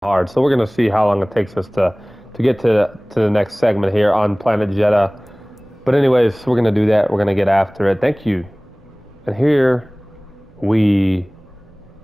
hard. So we're gonna see how long it takes us to to get to to the next segment here on Planet Jedha. But anyways, we're gonna do that. We're gonna get after it. Thank you. And here we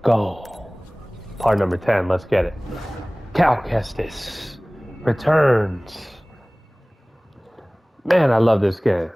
go. Part number ten. Let's get it. Cal Kestis returns. Man, I love this game.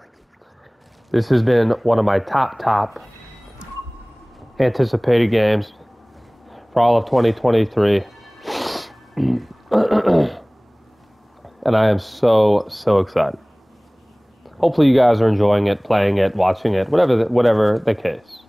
This has been one of my top top anticipated games for all of 2023. and I am so so excited. Hopefully, you guys are enjoying it, playing it, watching it, whatever the, whatever the case.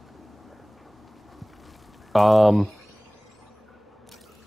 Um.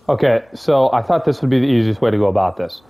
Okay, so I thought this would be the easiest way to go about this.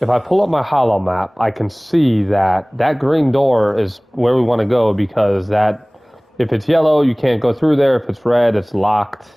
If I pull up my holo map, I can see that that green door is where we want to go because that, if it's yellow, you can't go through there. If it's red, it's locked.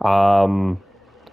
Um,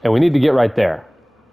and we need to get right there.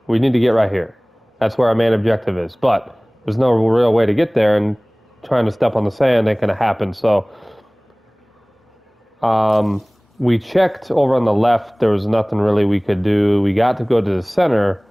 We need to get right here. That's where our main objective is. But there's no real way to get there, and trying to step on the sand ain't going to happen. So um, we checked over on the left. There was nothing really we could do. We got to go to the center.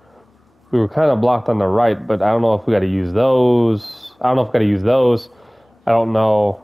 We were kind of blocked on the right, but I don't know if we got to use those. I don't know if we got to use those. I don't know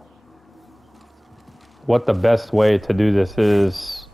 what the best way to do this is.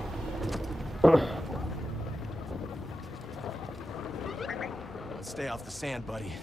Stay off the sand, buddy.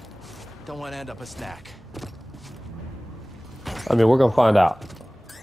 Don't want to end up a snack. I mean, we're gonna find out.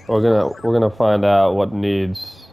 We're gonna we're gonna find out what needs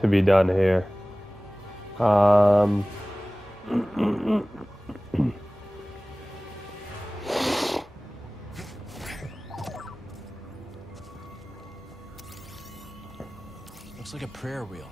to be done here. Um. Looks like a prayer wheel.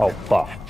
Oh fuck.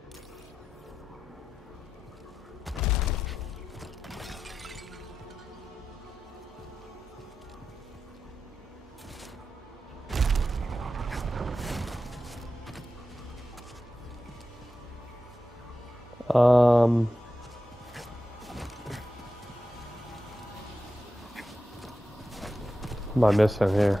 Am I missing here?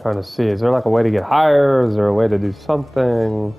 Trying to see. Is there like a way to get higher? Is there a way to do something?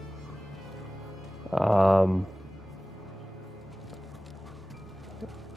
Um.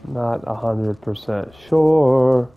Not a hundred percent sure.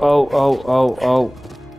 Oh, oh, oh,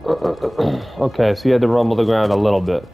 oh, okay, so you had to rumble the ground a little bit.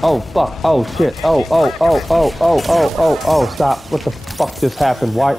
Oh, fuck. Oh, shit. Oh, oh, oh, oh, oh, oh, oh, oh, stop. What the fuck just happened? Why?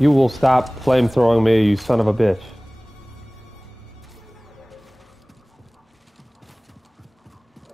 You will stop flamethrowing me, you son of a bitch.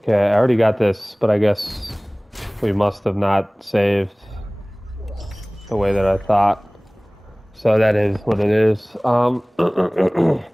Okay, I already got this, but I guess we must have not saved the way that I thought. So that is what it is. Um, okay,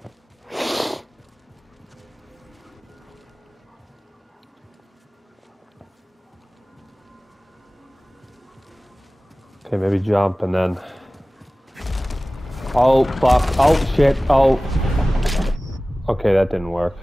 maybe jump and then. Oh, fuck. Oh, shit. Oh. Okay, that didn't work.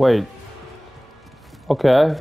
Wait. Okay.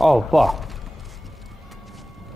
Oh, fuck.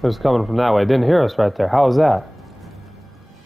It was coming from that way. It didn't hear us right there. How is that?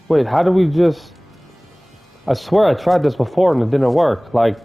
Wait, how did we just... I swear I tried this before and it didn't work. Like...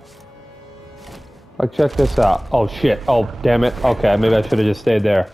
Like, check this out. Oh, shit. Oh, damn it. Okay, maybe I should have just stayed there.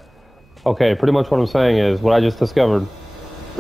Okay, pretty much what I'm saying is what I just discovered.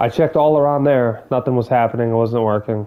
I checked all around there. Nothing was happening. It wasn't working.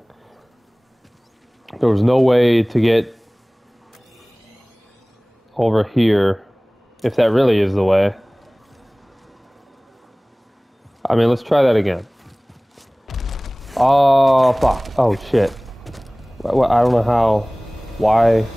There was no way to get over here, if that really is the way. I mean, let's try that again. Oh, fuck. Oh, shit. I don't know how. Why?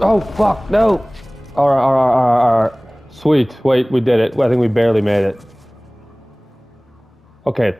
Oh, fuck. No. All right, all right, all right, all right. Sweet. Wait, we did it. I think we barely made it. Okay.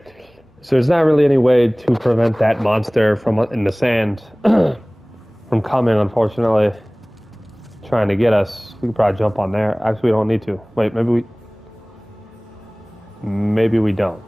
So there's not really any way to prevent that monster from in the sand from coming, unfortunately. Trying to get us. We could probably jump on there. Actually, we don't need to. Wait, maybe we... Maybe we don't.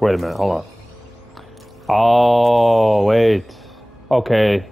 Wait a minute, hold on. Oh, wait. Okay.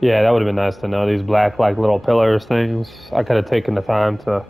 Yeah, that would have been nice to know. These black, like, little pillars things. I could have taken the time to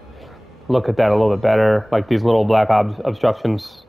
look at that a little bit better. Like, these little black ob- obstructions.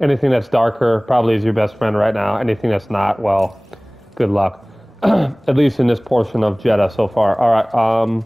Anything that's darker probably is your best friend right now. Anything that's not, well, good luck. at least in this portion of Jedha so far. All right, um...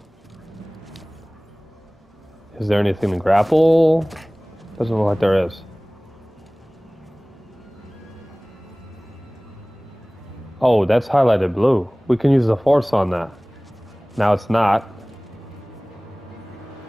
Is there anything to grapple? Doesn't look like there is. Oh, that's highlighted blue. We can use the force on that. Now it's not.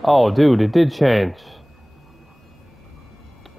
Oh, dude, it did change.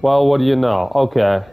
Well, what do you know? Okay.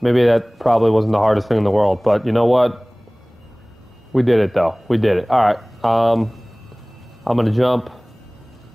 Maybe that probably wasn't the hardest thing in the world, but you know what? We did it though. We did it. All right. Um, I'm gonna jump.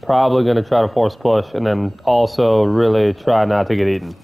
Probably gonna try to force push, and then also really try not to get eaten.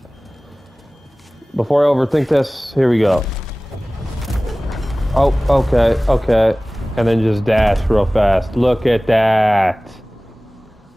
Before I overthink this, here we go. Oh, okay, okay. And then just dash real fast. Look at that.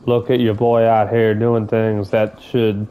Look at your boy out here doing things that should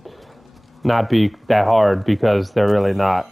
not be that hard because they're really not.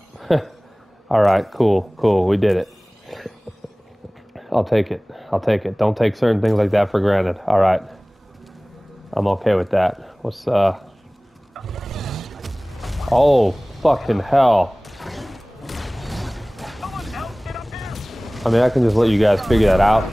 All right, cool, cool. We did it. I'll take it. I'll take it. Don't take certain things like that for granted. All right. I'm okay with that. What's, uh... Oh, fucking hell. I mean, I can just let you guys figure that out.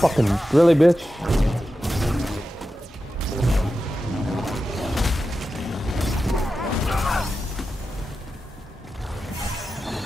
Fucking, really, bitch?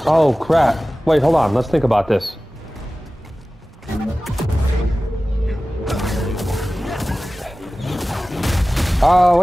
Oh, crap. Wait, hold on. Let's think about this.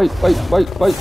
Wait, wait, wait, wait.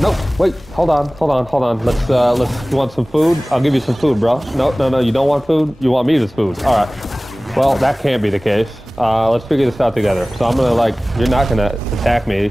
No, wait, hold on, hold on, hold on. Let's, uh, let's, you want some food? I'll give you some food, bro. No, no, no, you don't want food? You want me as food. All right. Well, that can't be the case. Uh, let's figure this out together. So I'm gonna, like, you're not gonna attack me.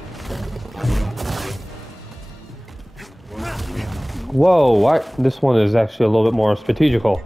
Whoa, why? This one is actually a little bit more strategical.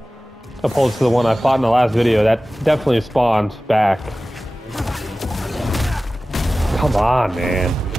Opposed to the one I fought in the last video. That definitely spawned back. Come on, man.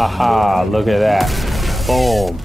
Haha, look at that. Boom.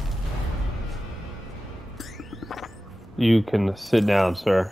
You can sit down, sir.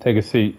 Take a seat.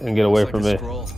And get away from like a me. Scroll.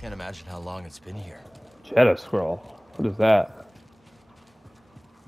Can't imagine how long it's been here. Jedha scroll. What is that?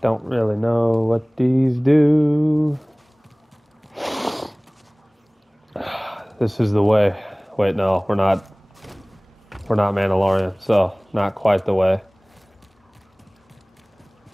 Don't really know what these do. This is the way. Wait, no, we're not. We're not Mandalorian, so not quite the way.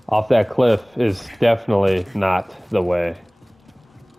Off that cliff is definitely not the way.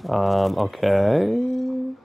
Um, okay.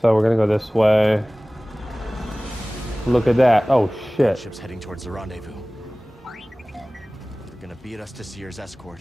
So we're gonna go this way. Look at that. Oh shit. Ship's heading towards the rendezvous. They're gonna beat us to Cere's escort.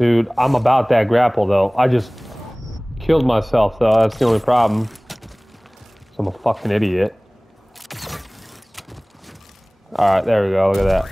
Dude, I'm about that grapple though. I just killed myself though. That's the only problem. 'Cause I'm a fucking idiot. Alright, there we go. Look at that.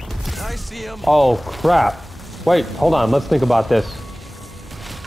I see him. Oh crap. Wait, hold on. Let's think about this.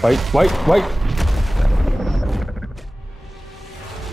Wait, wait, wait.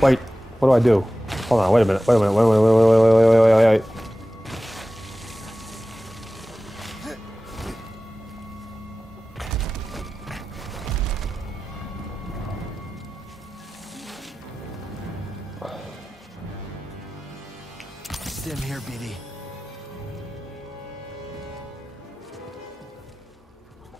Wait, what do I do? Hold on, wait a minute. Wait a minute. Wait, wait, wait, wait, wait, wait, wait, wait, wait,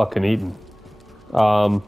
fucking eaten. Um.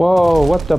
Whoa, what the?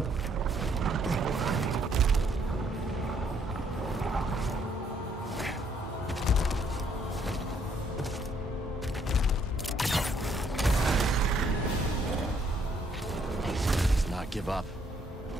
Let's not give up.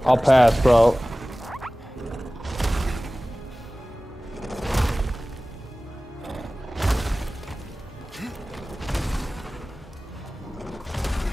I'll pass, bro.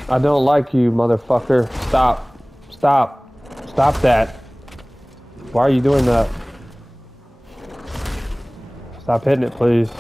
I don't like you, motherfucker. Stop. Stop. Stop that. Why are you doing that? Stop hitting it, please.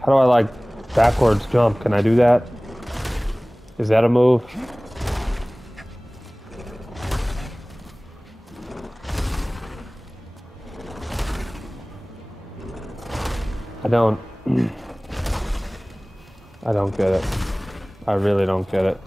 How do I, like, backwards jump? Can I do that? Is that a move? I don't. I don't get it. I really don't get it.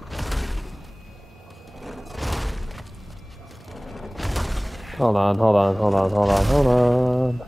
Hold on, hold on, hold on, hold on, hold on.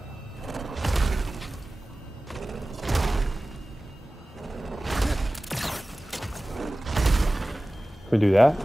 Can we do that?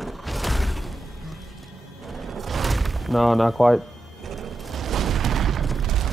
No, not quite.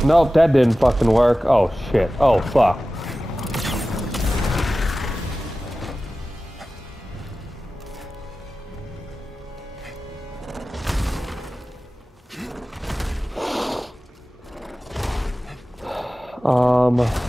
Nope, that didn't fucking work. Oh shit. Oh fuck.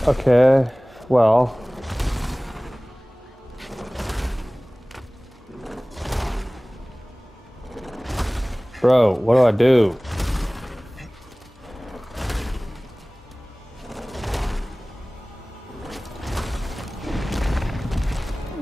Okay. Well. Bro, what do I do?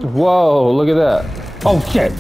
Whoa, look at that. Oh shit.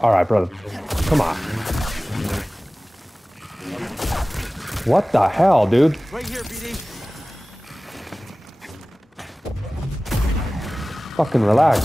All right, brother. Come on. What the hell, dude? Right here, BD. Fucking relax.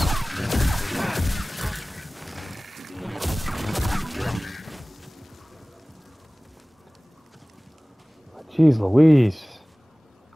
Jeez Louise.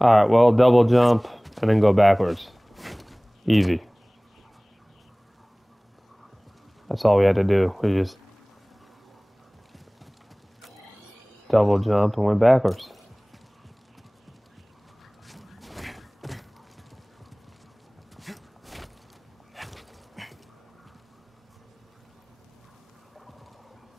Alright, well, double jump and then go backwards. Easy. That's all we had to do. We just double jump and went backwards.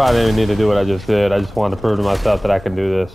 Probably didn't even need to do what I just did. I just wanted to prove to myself that I can do this.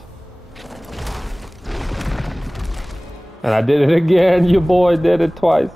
And I did it again. Your boy did it twice.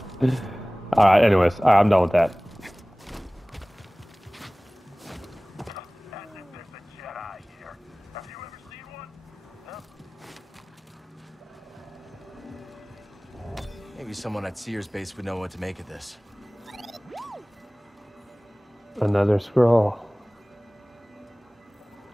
All right. Anyways, right, I'm done with that. As if there's a Jedi here. Have you ever seen one? No. Maybe someone at Cere's base would know what to make of this. Another scroll.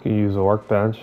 Can use a workbench.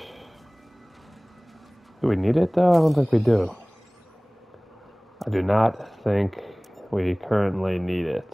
Do we need it though? I don't think we do. I do not think we currently need it.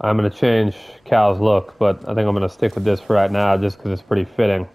I'm going to change Cal's look, but I think I'm going to stick with this for right now just because it's pretty fitting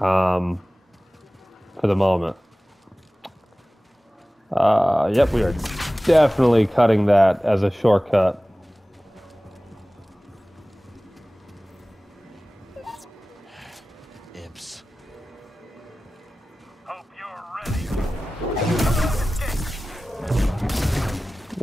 um, for the moment. Uh, yep, we are definitely cutting that as a shortcut.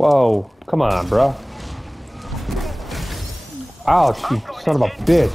Whoa, come on, bruh. Ouch, you son of a bitch.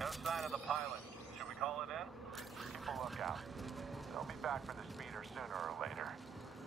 No sign of the pilot. Should we call it in? Keep a lookout. They'll be back for the speeder sooner or later.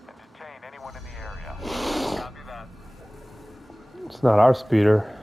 And detain anyone in the area. Copy that. It's not our speeder.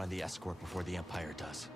Find the escort before the Empire does.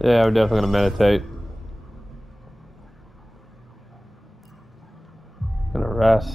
Yeah, we're definitely gonna meditate. Gonna rest.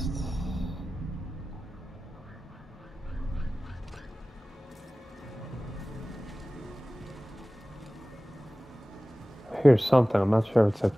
Hear something. I'm not sure if it's a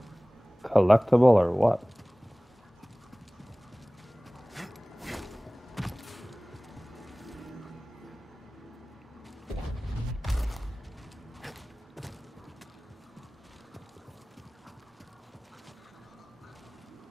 collectible or what.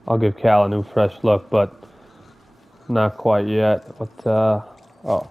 I'll give Cal a new fresh look, but not quite yet. What, uh, oh.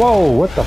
Whoa, what the?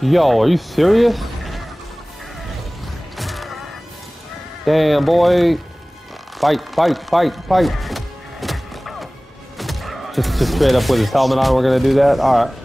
Yo, are you serious? Damn, boy. Fight, fight, fight, fight. Just, just straight up with his helmet on, we're gonna do that? Alright.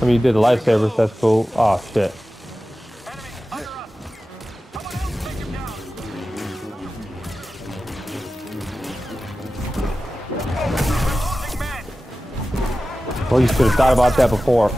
I mean, you did the lifesavers, that's cool. Oh, shit. You should have thought about that before.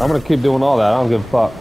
I'm gonna keep doing all that, I don't give a fuck.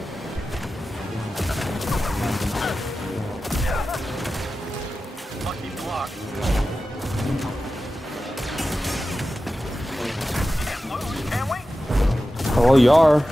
Oh, you are.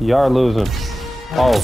You are losing. Oh.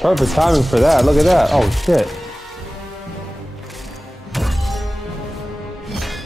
Perfect timing for that. Look at that. Oh, shit.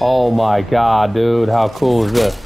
Oh my god, dude. How cool is this?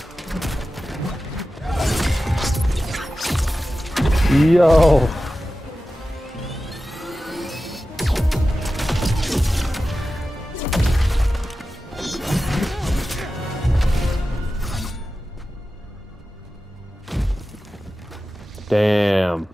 Yo. Damn.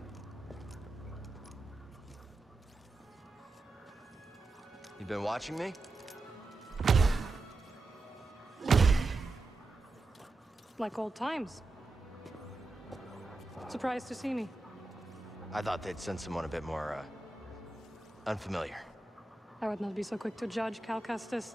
You been watching me? Like old times. Surprised to see me. I thought they'd send someone a bit more, uh, unfamiliar. I would not be so quick to judge, Cal Kestis.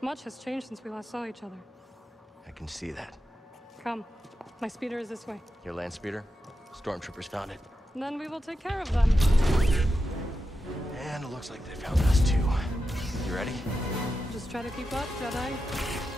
Much has changed since we last saw each other. I can see that. Come. My speeder is this way. Your land speeder? Stormtroopers found it. Then we will take care of them. And it looks like they found us too. You ready? Just try to keep up, Jedi.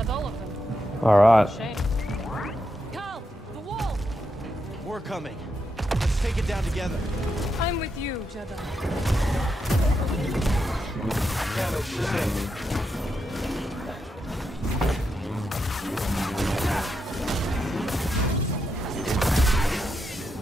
Is that all of them? All right. Shame. Cal, the wall! We're coming. Let's take it down together. I'm with you, Jedi.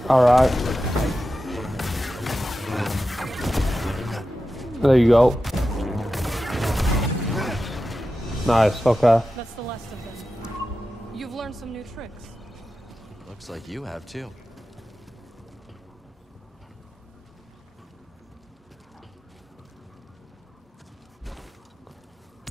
All right. There you go. Nice. Okay. Learned some new tricks. Looks like you have too.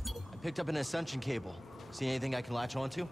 I picked up an ascension cable. See anything I can latch onto?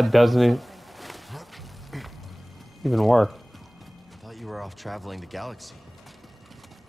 That doesn't even, even work. I thought you were off traveling the galaxy.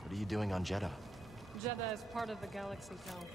What are you doing on Jedha? Jedha is part of the galaxy, Cal.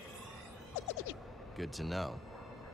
Good to know.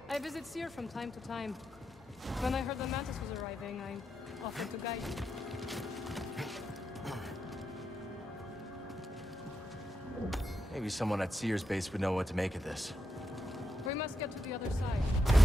I visit Cere from time to time. When I heard the Mantis was arriving, I offered to guide you. Maybe someone at Cere's base would know what to make of this. We must get to the other side.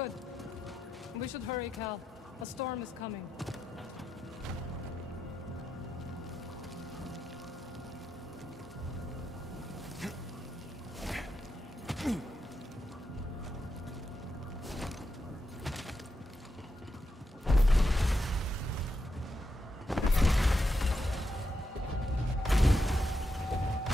Good. We should hurry, Cal. A storm is coming.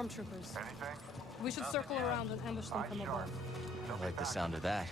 Stormtroopers. Anything? We should circle around and ambush them from above. I like the sound of that.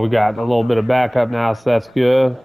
We got a little bit of backup now, so that's good.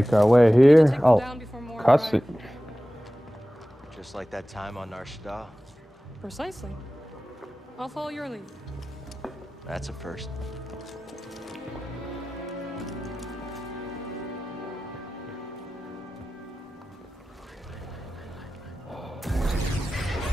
Make our way here. Oh, down cuss it. Just like that time on Nar Shaddaa. Precisely. I'll follow your lead. That's a first.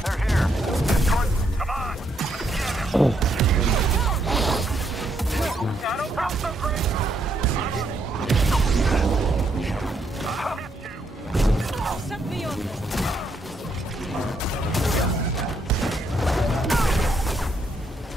They're here. Come on. I don't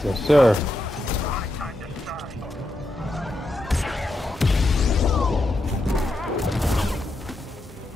Yes, sir. Time to shine.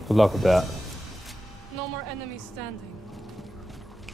Good luck with that. No more enemies standing.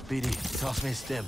BD, toss me a stim.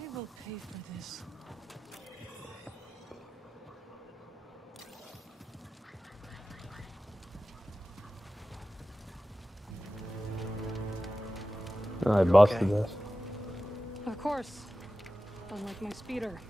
I will pay for this. I busted okay? this. Of course. Unlike my speeder.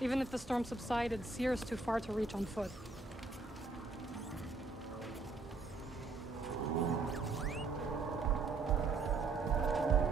Even if the storm subsided, Cere's too far to reach on foot.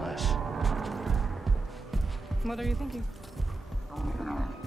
Nice. What are you thinking?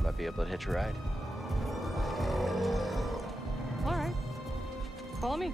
Might be able to hitch a ride. All right. Follow me.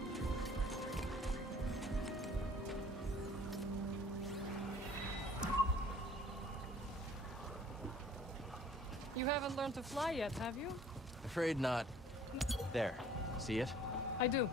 You haven't learned to fly yet, have you? Afraid not. There. See it? I do.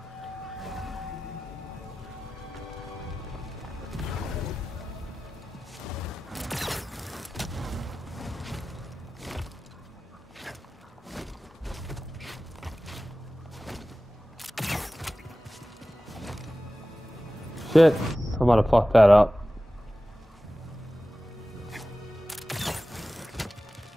Shit. I'm about to fuck that up.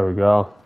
There we go.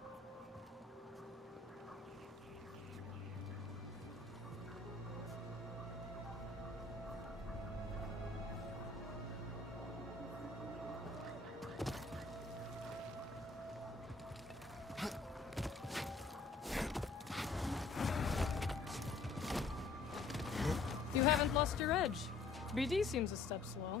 Seems a step slow.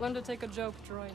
Learn to take a joke, droid.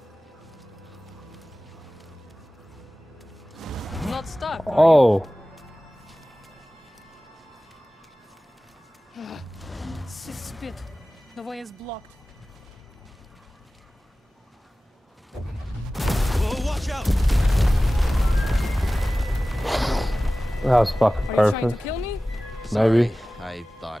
That was fucking Are you trying to perfect. kill me? Maybe. Sorry, I thought.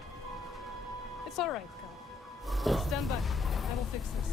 It's alright, Kyle. Stand back. I will fix this.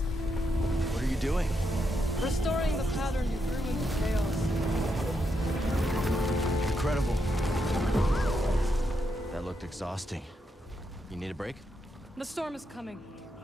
What are you doing? Restoring the pattern you threw into chaos. Incredible. That looked exhausting. You need a break? The storm is coming.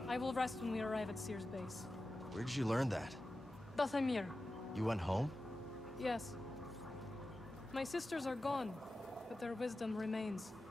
I will rest when we arrive at Cere's base. Where did you learn that? Dathomir. You went home? Yes. My sisters are gone, but their wisdom remains.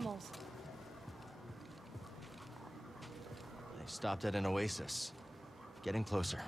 The They stopped at an oasis. Getting closer.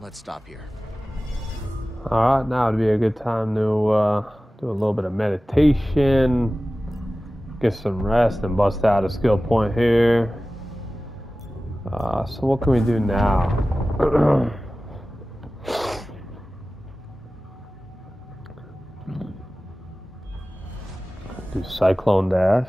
Let's stop here. Alright, now would be a good time to uh, do a little bit of meditation, get some rest, and bust out a skill point here. Uh, so, what can we do now? do Cyclone Dash.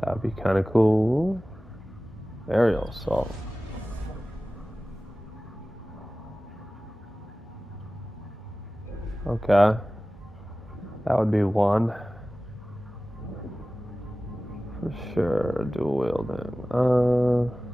That'd be kind of cool. Aerial assault. Okay. That would be one. For sure, dual wielding. Uh,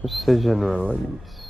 Precision release.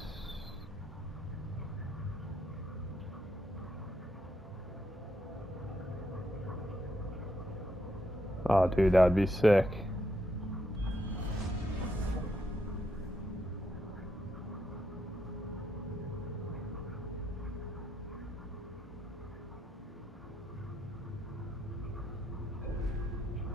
Oh, dude, that would be sick.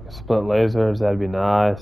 Split lasers, that'd be nice.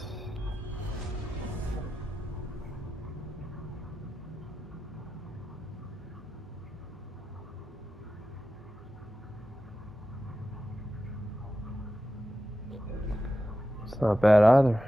Not bad either.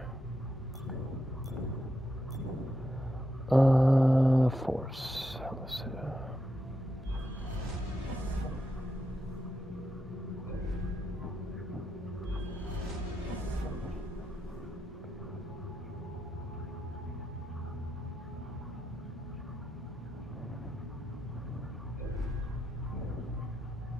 Uh,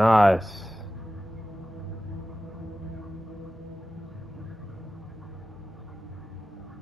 nice.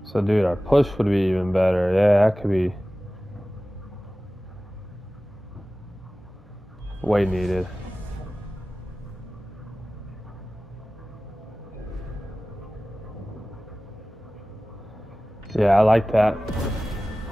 So, dude, our push would be even better. Yeah, that could be way needed. Yeah, I like that.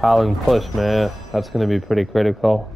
Howling push, man. That's going to be pretty critical.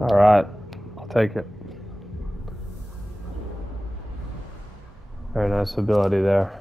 All right, I'll take it. Very nice ability there.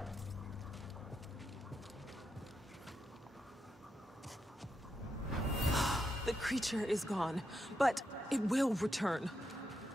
The creature is gone, but it will return.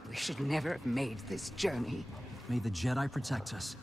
We should never have made this journey. May the Jedi protect us.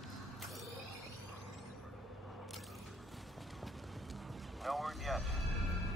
No word yet.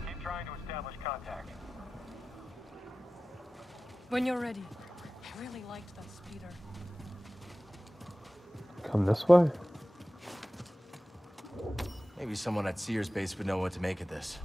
Keep trying to establish contact. When you're ready. I really liked that speeder. Come this way? Maybe someone at Cere's base would know what to make of this.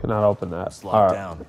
Cannot open that. It's locked right. down.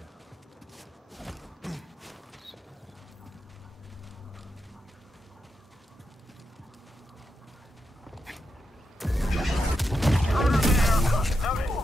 Noted.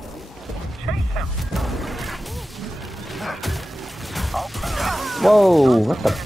Chase him! Whoa, what the?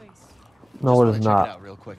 Base. No, Just it wanna is check not. It out real quick.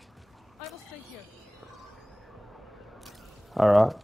I will stay here. All right.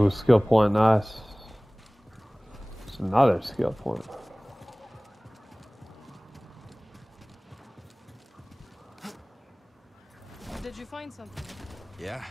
Ooh, skill point, nice. It's another skill point. Did you find something? Yeah.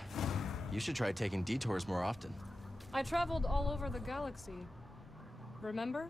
You should try taking detours more often. I traveled all over the galaxy. Remember?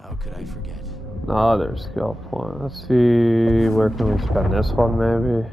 How could I forget? Another skill point. Let's see, where can we spend this one maybe?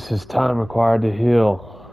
Reduces time required to heal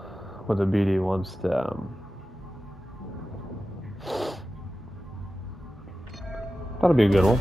with a BD1 stim. That'll be a good one.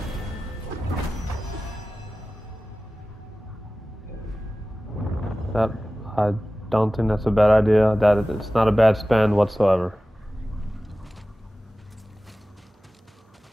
That I don't think that's a bad idea. That it's not a bad spend whatsoever.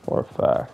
For a fact.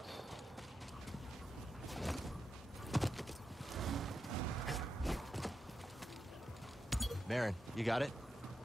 Merrin, you got it?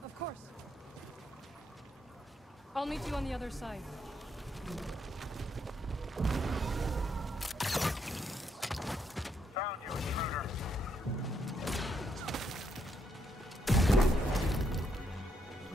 Of course. I'll meet you on the other side. Found you, intruder.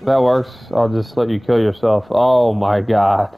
That works. I'll just let you kill yourself. Oh my god.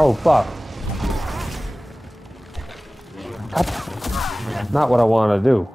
Oh fuck. That's not what I want to do.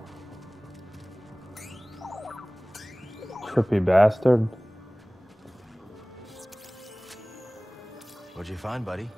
Trippy bastard. What'd you find, buddy?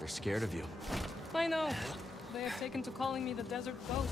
They're scared of you. I know. They have taken to calling me the Desert Ghost.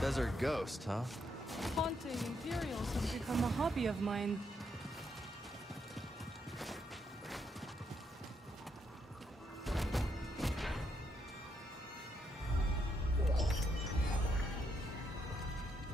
Desert ghost, huh? Haunting Imperials has become a hobby of mine.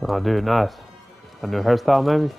Oh, dude, nice. A new hairstyle, maybe?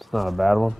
It's not a bad one.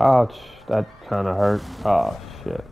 Ouch. That kind of hurt. Oh, shit.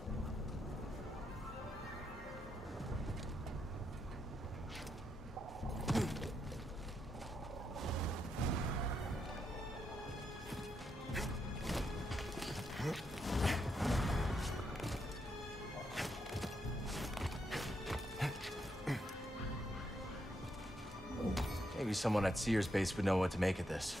Maybe someone Cere's base would know what to make of this.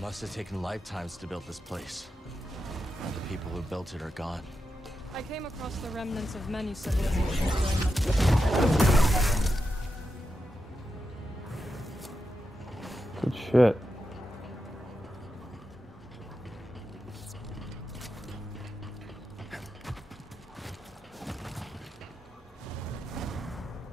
Must have taken lifetimes to build this place. The people who built it are gone. I came across the remnants of many civilizations Good shit.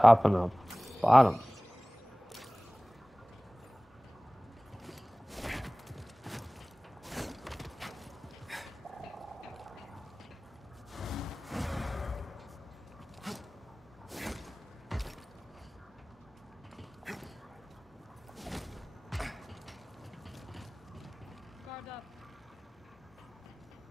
Top and bottom.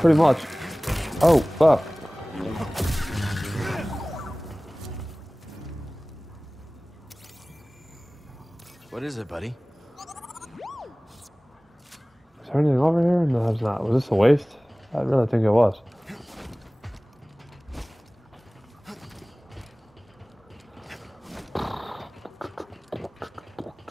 Pretty much. Oh, fuck. What is it, buddy? Is there anything over here? No, there's not. Was this a waste? I really think it was.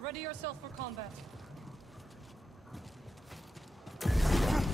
Ready yourself for combat. Ah, enemy! I can't hit him! Get up here! Hurry! Can we really beat him? Get after him!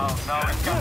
Oh no, he's got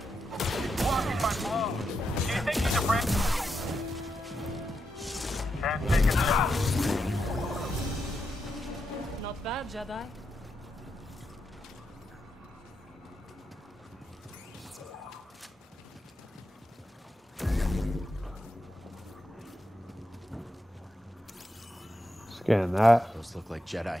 Scan that. Those look like Jedi.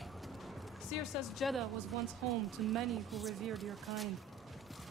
Cere says Jedha was once home to many who revered your kind.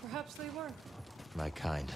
Perhaps they were. My kind.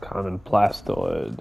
Common plastoid.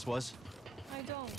This was? I don't,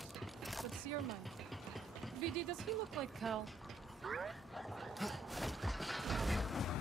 but might. BD, does he look like Cal?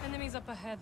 Enemies up ahead.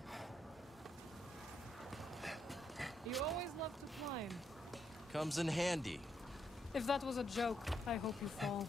You always love to climb. Comes in handy. If that was a joke, I hope you fall.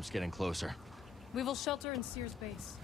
Storm's getting closer. We will shelter in Cere's base.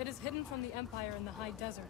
It is hidden from the Empire in the high desert.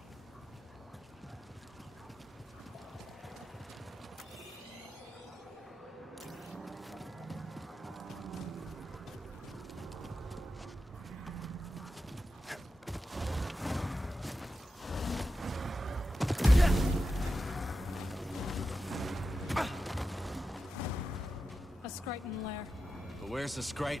But where's the Skriton?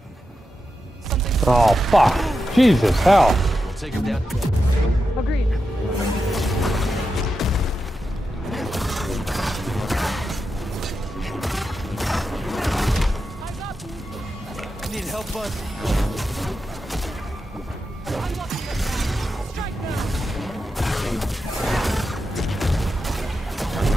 Something Oh, fuck. Jesus, hell. We'll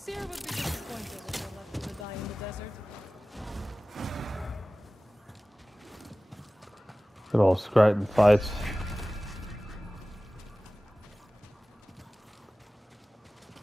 Cere would be disappointed if you're left to die in the desert. Good old Skriton fights.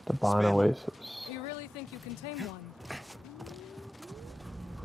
Divine Spam. Oasis. You really think you can tame one?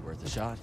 Worth a shot.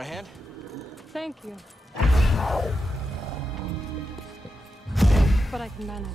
a hand? Thank you. But I can manage.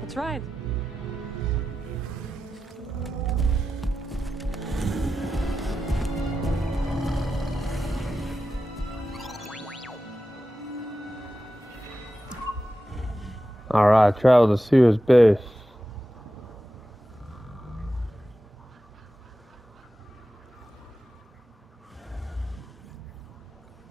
That's right. Alright, travel to Cere's base.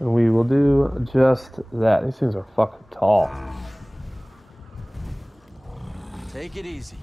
And we will do just that. These things are fucking tall. Take it easy.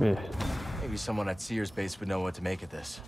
Yeah. Maybe someone at Cere's base would know what to make of this.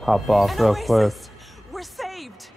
Hop off An real quick. Oasis! We're saved!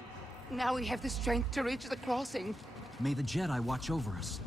Now we have the strength to reach the crossing. May the Jedi watch over us.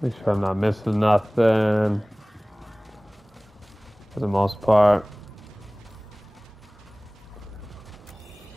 Make sure I'm not missing nothing. For the most part.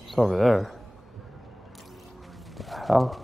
It's over there. The hell?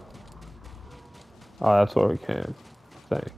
Oh, that's where we came. I think.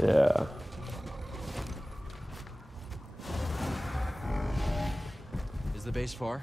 Yeah. The base far?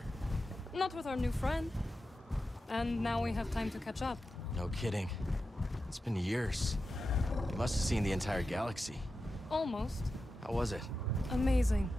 Not with our new friend. And now we have time to catch up. No kidding. It's been years. You must have seen the entire galaxy. Almost. How was it? Amazing.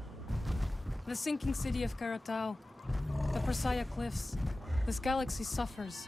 The sinking city of Karatao. The Persaya Cliffs. This galaxy suffers.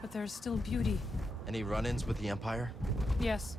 But there is still beauty. Any run-ins with the Empire? Yes.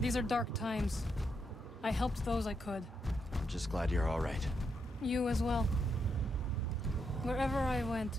These are dark times. I helped those I could. I'm just glad you're all right. You as well. Wherever I went,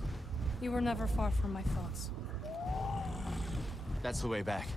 you were never far from my thoughts. That's the way back.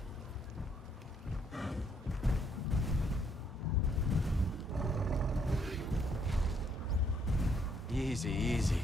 Easy, easy.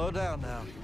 Slow down now.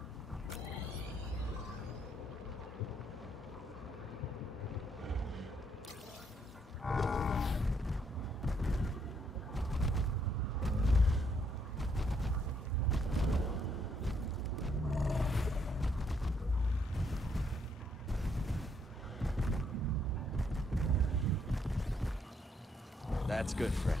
That's good, friend.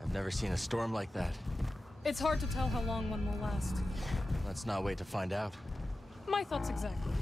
I've never seen a storm like that. It's hard to tell how long one will last. Let's not wait to find out. My thoughts exactly.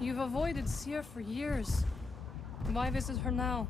You've avoided Cere for years. Why visit her now?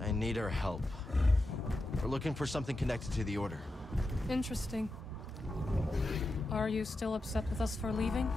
I need her help. We're looking for something connected to the Order. Interesting. Are you still upset with us for leaving?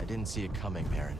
I didn't see it coming, Merrin.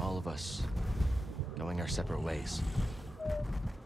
All of us going our separate ways.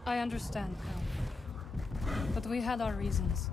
I understand now. But we had our reasons.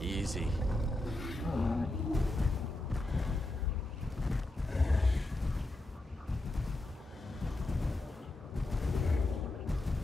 Easy.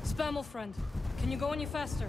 Spamel friend, can you go any faster?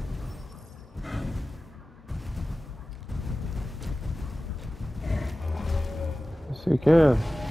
Yes, you can.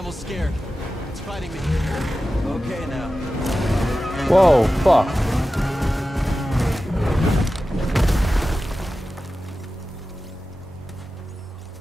Spamel's scared. It's fighting me. Okay now. Whoa, fuck.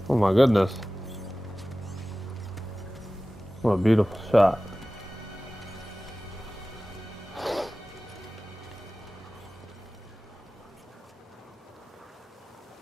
Oh my goodness. What a beautiful shot.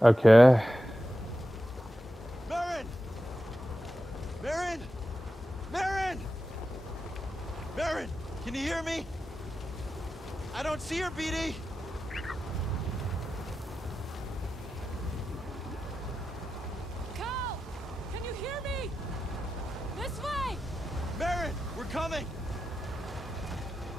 Okay.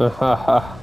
呃哈哈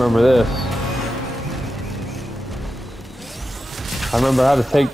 remember this. I remember how to take.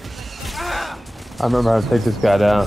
I remember how to take this guy down.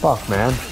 Fuck, man.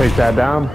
Take that down.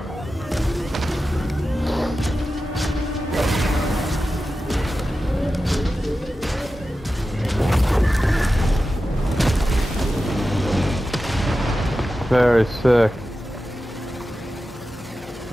Very sick.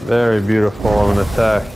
Very beautiful of an attack.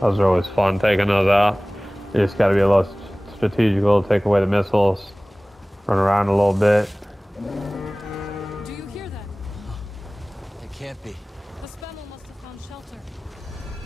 Those are always fun taking those out. You just got to be a little strategical, take away the missiles, run around a little bit. Do you hear that? It can't be. The Spamel must have found shelter.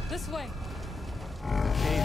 This way, Cave.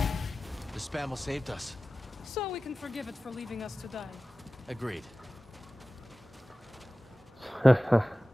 The spam'll saved us. so we can forgive it for leaving us to die. Agreed.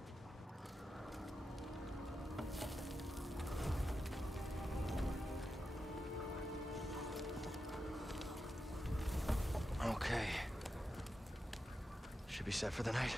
set for the night.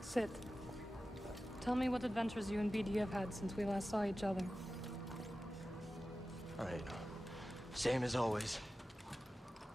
Sit. Tell me what adventures you and BD have had since we last saw each other. Alright. Same as always.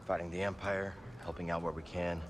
Fighting the Empire, helping out where we can.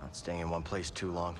Not staying in one place too long.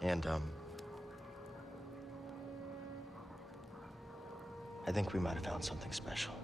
And, um... I think we might have found something special.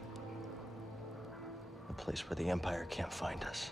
A place where the Empire can't find us.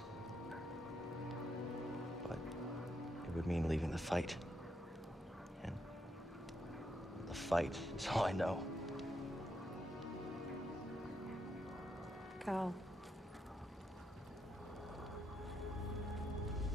But it would mean leaving the fight. And the fight. is all I know. Cal.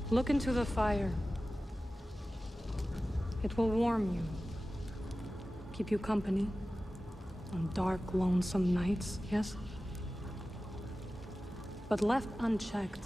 Look into the fire. It will warm you. Keep you company. On dark, lonesome nights, yes? But left unchecked,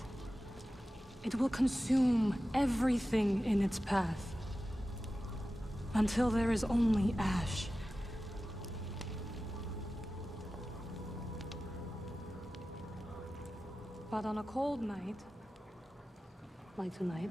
it will consume everything in its path. Until there is only ash. But on a cold night, like tonight,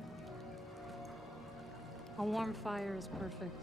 a warm fire is perfect.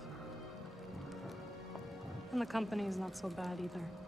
And the company is not so bad either.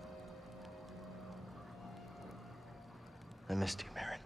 I missed you, Merrin.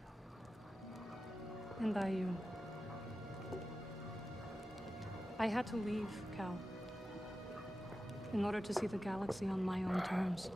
And I you. I had to leave, Cal. In order to see the galaxy on my own terms.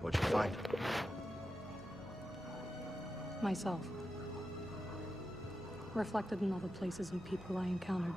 What'd you find? Myself. Reflected in all the places and people I encountered.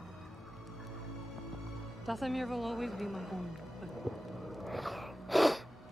Dathomir will always be my home,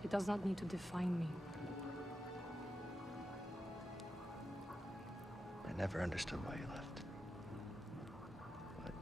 but it does not need to define me. I never understood why you left. But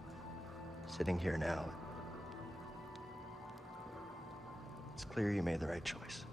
sitting here now, it's clear you made the right choice.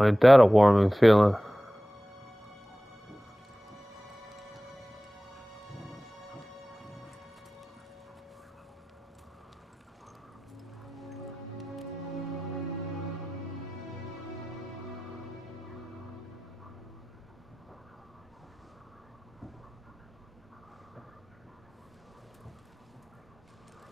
Ain't that a warming feeling?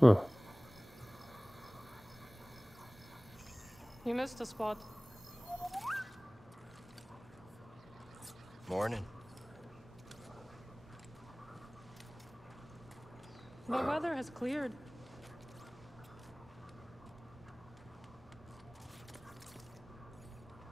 Huh. You missed a spot. Morning. The weather has cleared.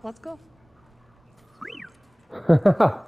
Let's go.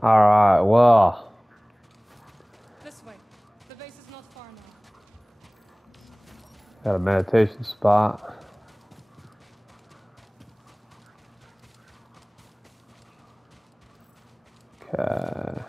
All right. Well, This way. The base is not far now. got a meditation spot. Okay.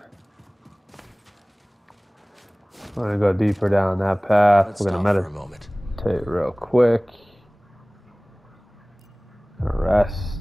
We're gonna go deeper down that path. Let's We're gonna stop for a meditate real quick. Rest.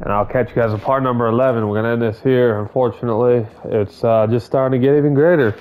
And I'll catch you guys on part number 11. We're going to end this here, unfortunately. It's uh, just starting to get even greater.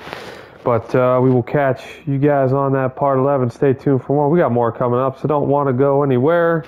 But uh, we will catch you guys on that part 11. Stay tuned for more. We got more coming up, so don't want to go anywhere.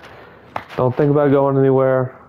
Don't think about going anywhere.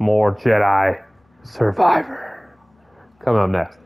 More Jedi Survivor. Coming up next.